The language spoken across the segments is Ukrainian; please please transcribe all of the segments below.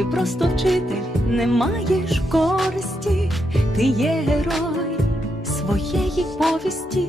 Ти просто вчитель, не маєш користі, ти є герой своєї повісті,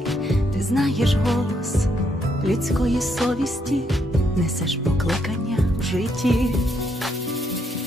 ти знаєш голос людської совісті, несеш покликання в житті.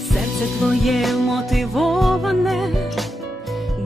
Серце твоє мотивоване,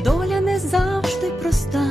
доля не завжди проста.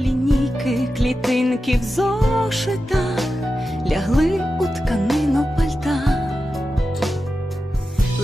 Лінійки, клітинки в зошитах лягли у тканину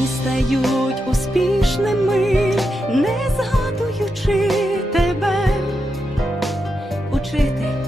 Учні стають успішними, не згадуючи тебе. Учитель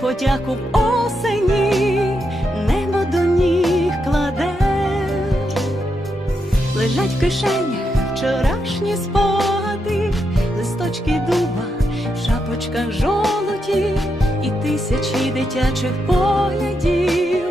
подяку в осені, небо до ніг кладе лежать в кишенях вчорашні спогади, листочки дуба, в шапочках жолоді і тисячі дитячих поглядів,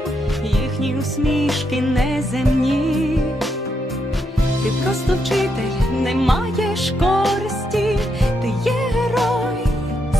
їхні усмішки неземні. Просто вчитель, не маєш користі, ти є герой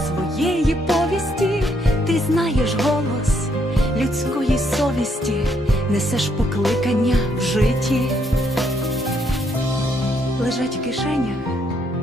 своєї повісті, ти знаєш голос людської совісті, несеш покликання в житті. Лежать в кишенях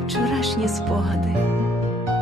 вчорашні спогади,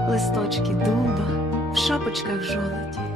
листочки дуба, в шапочках жолоді